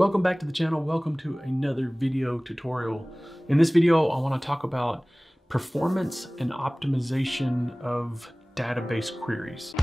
Welcome back to the channel. Welcome to another video tutorial. In this video, I want to talk about performance and optimization of database queries.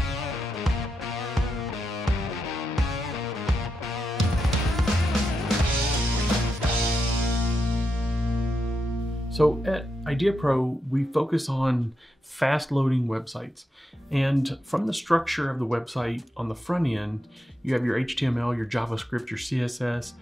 So at IdeaPro, we focus on fast loading websites. And from the structure of the website on the front end, you have your HTML, your JavaScript, your CSS,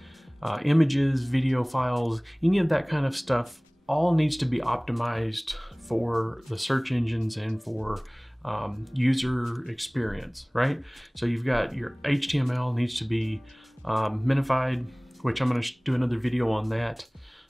uh, images, video files, any of that kind of stuff all needs to be optimized for the search engines and for um, user experience, right? So you've got your HTML needs to be um, minified, which I'm gonna do another video on that.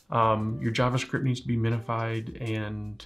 Um, your JavaScript needs to be minified and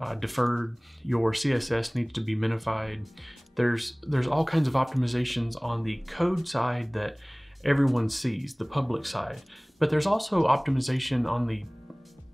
uh, deferred. Your CSS needs to be minified. There's, there's all kinds of optimizations on the code side that everyone sees, the public side. But there's also optimization on the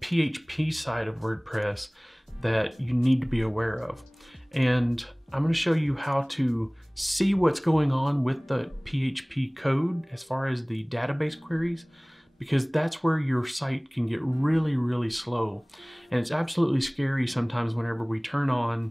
PHP side of WordPress that you need to be aware of. And I'm gonna show you how to see what's going on with the PHP code as far as the database queries because that's where your site can get really, really slow. And it's absolutely scary sometimes whenever we turn on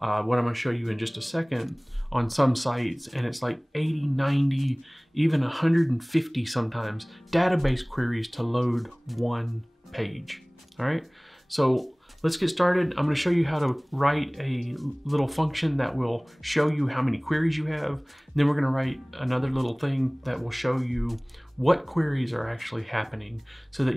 uh, what I'm gonna show you in just a second on some sites and it's like 80, 90, even 150 sometimes database queries to load one page, all right? So let's get started. I'm gonna show you how to write a little function that will show you how many queries you have. And then we're gonna write another little thing that will show you what queries are actually happening so that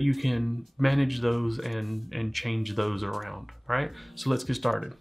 you can manage those and, and change those around, all right? So let's get started.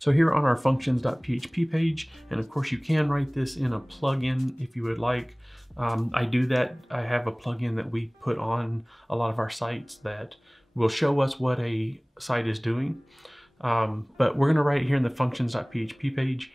So here on our functions.php page, and of course you can write this in a plugin if you would like. Um, I do that, I have a plugin that we put on a lot of our sites that will show us what a site is doing. Um, but we're gonna write it here in the functions.php page.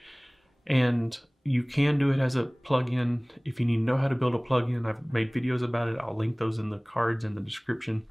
And you can do it as a plugin. If you need to know how to build a plugin, I've made videos about it. I'll link those in the cards in the description.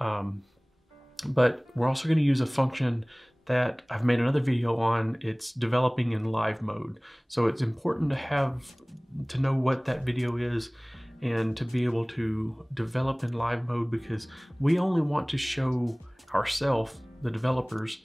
Um, but we're also going to use a function that I've made another video on. It's developing in live mode. So it's important to have to know what that video is and to be able to develop in live mode because we only want to show ourselves, the developers,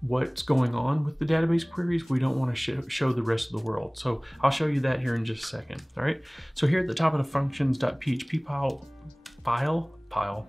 what's going on with the database queries. We don't want to sh show the rest of the world. So I'll show you that here in just a second. All right. So here at the top of the functions.php file, file, pile,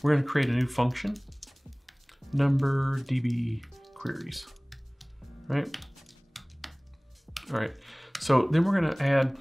we're going to create a new function, number db queries. Right. All right. So then we're going to add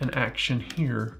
an action here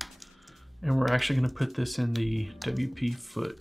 and we're actually going to put this in the WP foot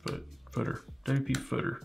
foot footer, WP footer.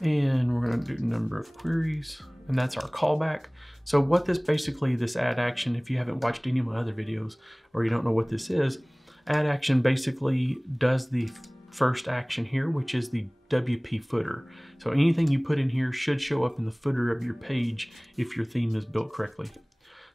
And we're gonna do number of queries, and that's our callback. So what this basically, this add action, if you haven't watched any of my other videos, or you don't know what this is, add action basically does the first action here, which is the WP footer. So anything you put in here should show up in the footer of your page if your theme is built correctly.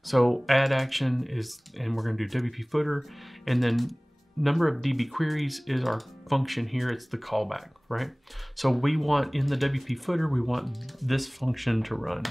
So add action is, and we're gonna do WP footer, and then number of DB queries is our function here. It's the callback, right? So we want in the WP footer, we want this function to run,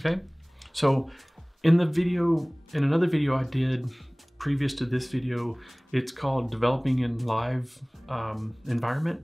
okay? So in the video, in another video I did previous to this video, it's called developing in live um, environment.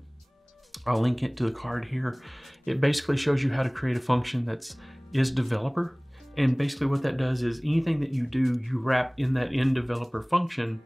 I'll link it to the card here. It basically shows you how to create a function that's is developer. And basically what that does is anything that you do, you wrap in that in developer function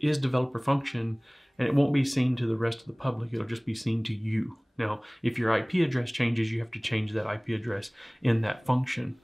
is developer function and it won't be seen to the rest of the public. It'll just be seen to you. Now, if your IP address changes, you have to change that IP address in that function.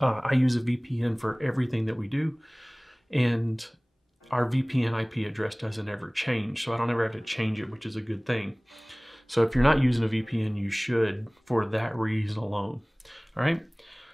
Uh, I use a VPN for everything that we do, and our VPN IP address doesn't ever change, so I don't ever have to change it, which is a good thing. So if you're not using a VPN, you should for that reason alone. All right,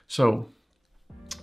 so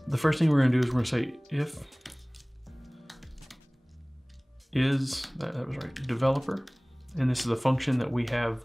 the first thing we're gonna do is we're gonna say if is, that, that was right, developer. And this is a function that we have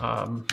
um,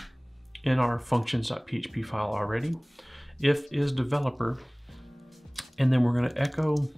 in our functions.php file already. If is developer, and then we're gonna echo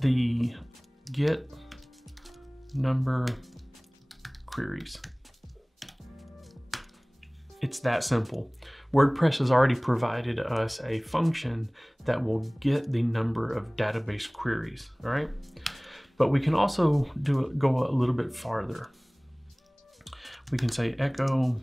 the get number queries. It's that simple. WordPress has already provided us a function that will get the number of database queries, all right? But we can also do go a little bit farther. We can say echo,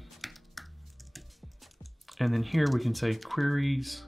and then here we can say queries,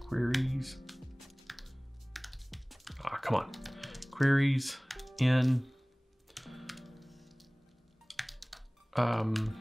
queries, come on, queries in, um,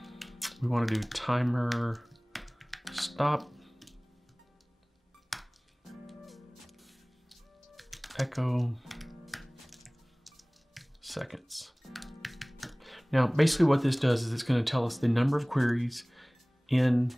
we want to do timer stop. Echo seconds. Now, basically what this does is it's going to tell us the number of queries in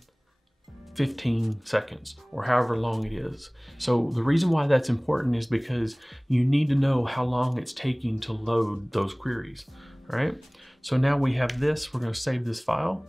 15 seconds or however long it is. So the reason why that's important is because you need to know how long it's taking to load those queries, all right? So now we have this, we're gonna save this file.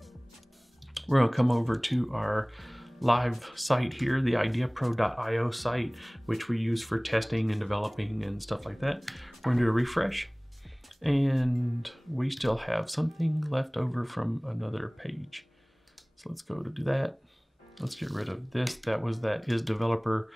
We're gonna come over to our live site here, the ideapro.io site, which we use for testing and developing and stuff like that. We're gonna do a refresh and we still have something left over from another page. So let's go to do that. Let's get rid of this. That was that is developer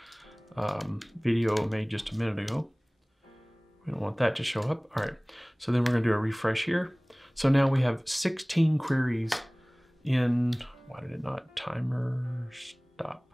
um, video made just a minute ago. We don't want that to show up. All right, so then we're gonna do a refresh here. So now we have 16 queries in, why did it not timer stop?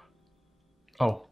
Oh,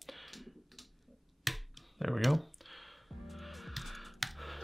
there we go.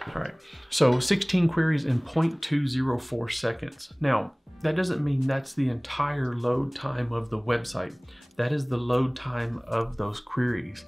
All right, so 16 queries in 0.204 seconds. Now, that doesn't mean that's the entire load time of the website. That is the load time of those queries.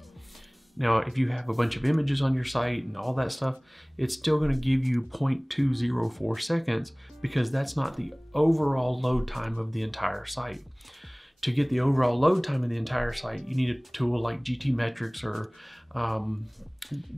Now, if you have a bunch of images on your site and all that stuff, it's still gonna give you 0.204 seconds because that's not the overall load time of the entire site. To get the overall load time of the entire site, you need a tool like GTmetrix or um,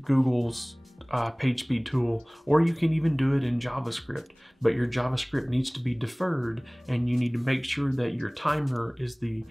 Google's uh, PageSpeed tool, or you can even do it in JavaScript. But your JavaScript needs to be deferred and you need to make sure that your timer is the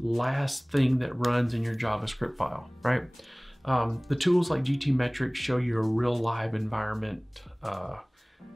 last thing that runs in your JavaScript file, right? Um, the tools like GTmetrix show you a real live environment uh,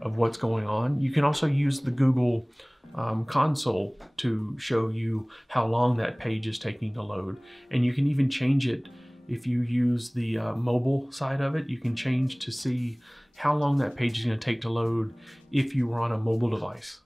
of what's going on. You can also use the Google um, console to show you how long that page is taking to load. And you can even change it if you use the uh, mobile side of it, you can change to see how long that page is gonna take to load if you were on a mobile device,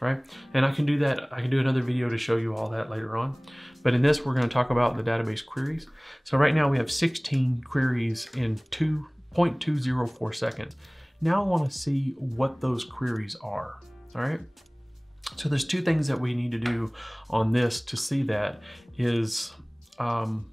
right? And I can do that, I can do another video to show you all that later on. But in this, we're gonna talk about the database queries. So right now we have 16 queries in 2.204 seconds. Now I wanna see what those queries are, all right? So there's two things that we need to do on this to see that is um,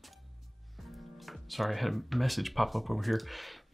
sorry, I had a message pop up over here,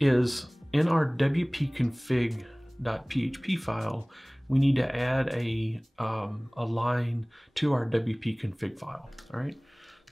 is in our wp-config.php file, we need to add a, um, a line to our wp-config file, all right?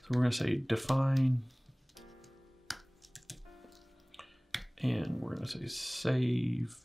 So we're gonna say define, and we're gonna say save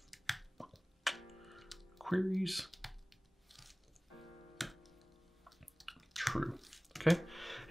queries, true, okay?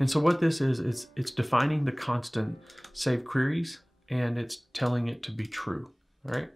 And so what this is, is it's defining the constant save queries and it's telling it to be true, all right?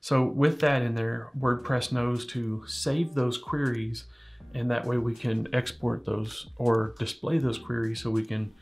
So with that in there, WordPress knows to save those queries and that way we can export those or display those queries so we can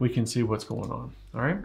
we can see what's going on, all right?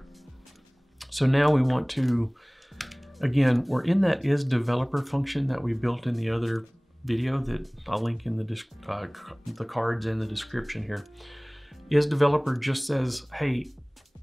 So now we want to, again, we're in that is developer function that we built in the other video that I'll link in the, uh, the cards in the description here is developer just says, hey,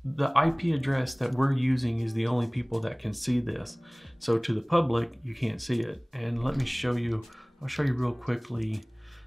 the IP address that we're using is the only people that can see this. So to the public, you can't see it. And let me show you, I'll show you real quickly.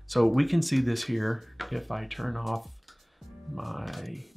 So we can see this here if I turn off my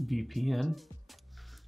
VPN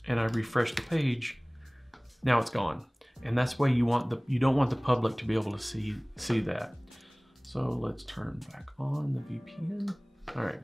and I refresh the page, now it's gone. And that's why you want the you don't want the public to be able to see see that. So let's turn back on the VPN. All right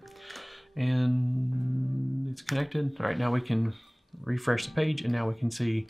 and it's connected. All right, now we can refresh the page and now we can see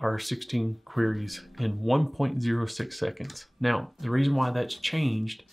our 16 queries in 1.06 seconds. Now, the reason why that's changed,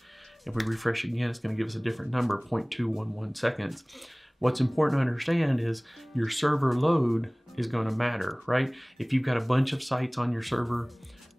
if we refresh again, it's gonna give us a different number, 0.211 seconds. What's important to understand is your server load is gonna matter, right? If you've got a bunch of sites on your server,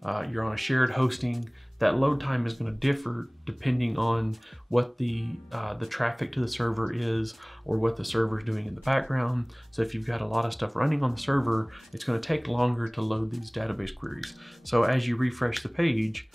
uh, you're on a shared hosting, that load time is going to differ depending on what the uh, the traffic to the server is or what the server is doing in the background. So if you've got a lot of stuff running on the server, it's going to take longer to load these database queries. So as you refresh the page,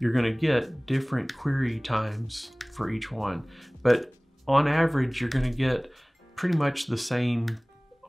you're going to get different query times for each one. But on average, you're going to get pretty much the same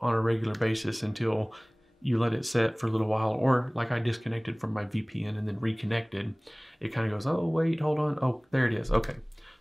on a regular basis until you let it set for a little while or like I disconnected from my VPN and then reconnected it kind of goes oh wait hold on. Oh there it is. Okay.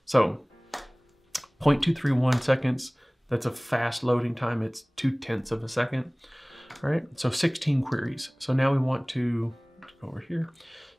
So 0.231 seconds that's a fast loading time. It's two tenths of a second. All right so 16 queries. So now we want to go over here.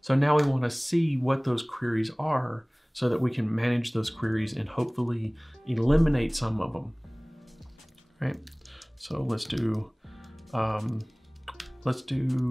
So now we want to see what those queries are so that we can manage those queries and hopefully eliminate some of them right so let's do um, Let's do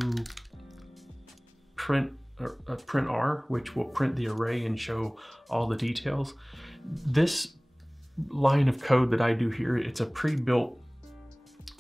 print uh, print R, which will print the array and show all the details. This line of code that I do here, it's a pre-built,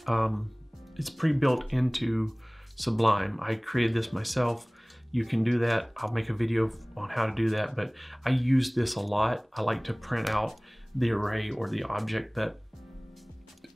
um, it's pre-built into Sublime. I created this myself. You can do that. I'll make a video on how to do that, but I use this a lot. I like to print out the array or the object that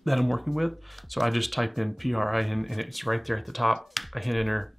that I'm working with. So I just type in PRI and, it's right there at the top. I hit enter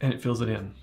and it fills it in.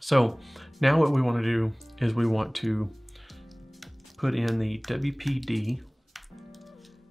So now what we want to do is we want to put in the WPD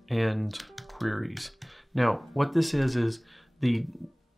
and queries. Now what this is is the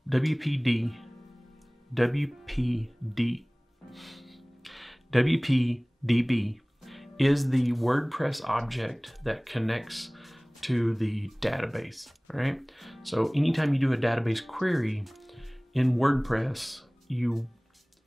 WPD WPD WPDB is the WordPress object that connects to the database, all right? So anytime you do a database query in WordPress, you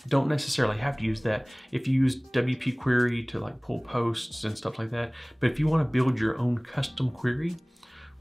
don't necessarily have to use that. If you use WP query to like pull posts and stuff like that, but if you wanna build your own custom query,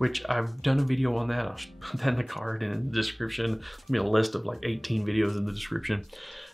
which I've done a video on that. I'll put that in the card and in the description. There'll be a list of like 18 videos in the description.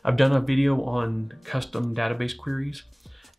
I've done a video on custom database queries,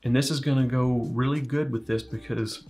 and this is gonna go really good with this because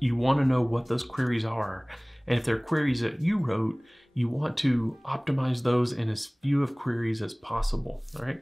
you want to know what those queries are. And if they're queries that you wrote, you want to optimize those in as few of queries as possible, all right?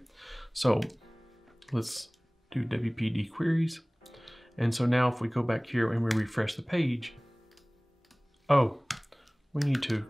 So let's do WPD queries. And so now if we go back here and we refresh the page, oh, we need to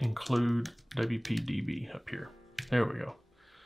include WPDB up here. There we go.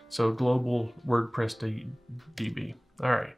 So global WordPress DB. All right.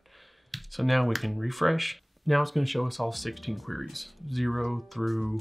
So now we can refresh now it's going to show us all 16 queries, 0 through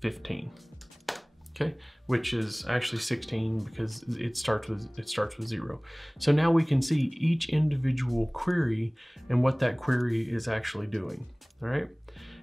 15. Okay, which is actually 16 because it starts with it starts with 0. So now we can see each individual query and what that query is actually doing. All right.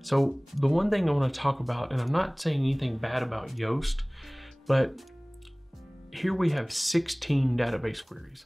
So the one thing I want to talk about, and I'm not saying anything bad about Yoast, but here we have 16 database queries.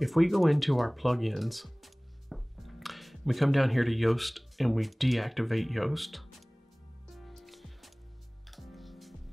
If we go into our plugins we come down here to Yoast and we deactivate Yoast.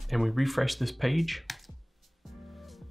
And we refresh this page.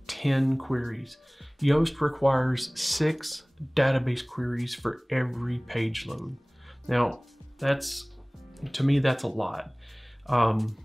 10 queries. Yoast requires six database queries for every page load. Now, that's, to me, that's a lot. Um,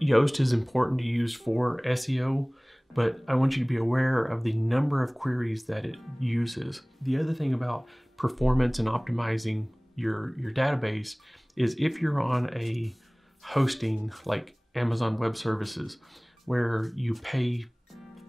Yoast is important to use for SEO, but I want you to be aware of the number of queries that it uses. The other thing about performance and optimizing your, your database is if you're on a hosting like Amazon Web Services, where you pay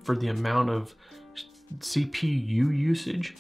for the amount of CPU usage,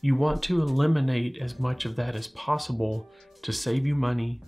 you want to eliminate as much of that as possible to save you money,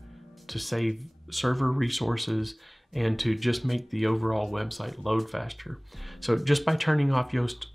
to save server resources, and to just make the overall website load faster. So just by turning off Yoast,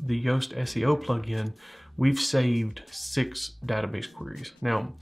the Yoast SEO plugin, we've saved six database queries. Now,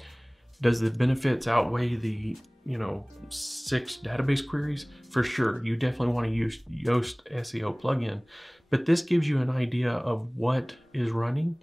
does the benefits outweigh the, you know, six database queries? For sure, you definitely want to use Yoast SEO plugin, but this gives you an idea of what is running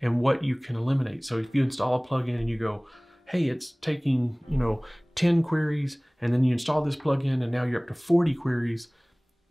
and what you can eliminate. So if you install a plugin and you go, hey, it's taking, you know, 10 queries, and then you install this plugin and now you're up to 40 queries,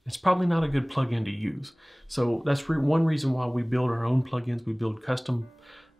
it's probably not a good plugin to use. So that's re one reason why we build our own plugins. We build custom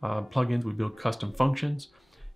uh, plugins, we build custom functions,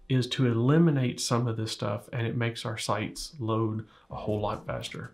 is to eliminate some of this stuff and it makes our sites load a whole lot faster.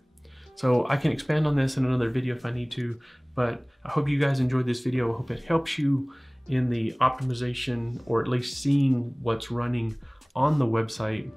So I can expand on this in another video if I need to, but I hope you guys enjoyed this video. I hope it helps you in the optimization or at least seeing what's running on the website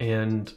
and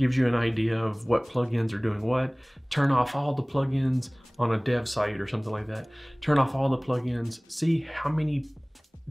gives you an idea of what plugins are doing what. Turn off all the plugins on a dev site or something like that. Turn off all the plugins, see how many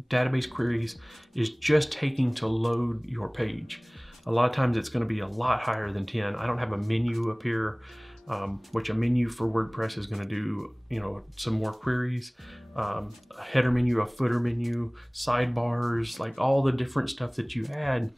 database queries is just taking to load your page. A lot of times it's gonna be a lot higher than 10. I don't have a menu up here, um, which a menu for WordPress is gonna do, you know, some more queries. Um, a header menu, a footer menu, sidebars, like all the different stuff that you add,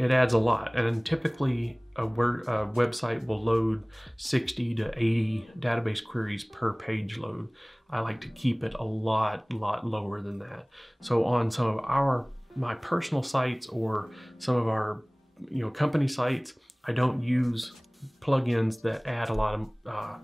it adds a lot. And typically a, word, a website will load 60 to 80 database queries per page load. I like to keep it a lot, lot lower than that. So on some of our, my personal sites or some of our, you know, company sites, I don't use plugins that add a lot of uh,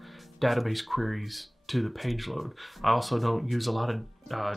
database queries to the page load. I also don't use a lot of uh,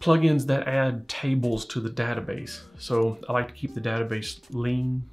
plugins that add tables to the database. So I like to keep the database lean,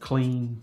clean,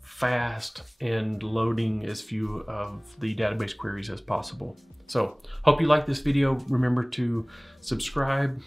fast, and loading as few of the database queries as possible. So hope you like this video. Remember to subscribe,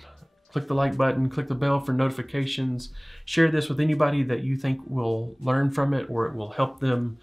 click the like button, click the bell for notifications, share this with anybody that you think will learn from it or it will help them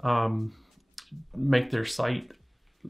um, make their site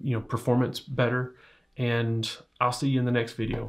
you know performance better and I'll see you in the next video.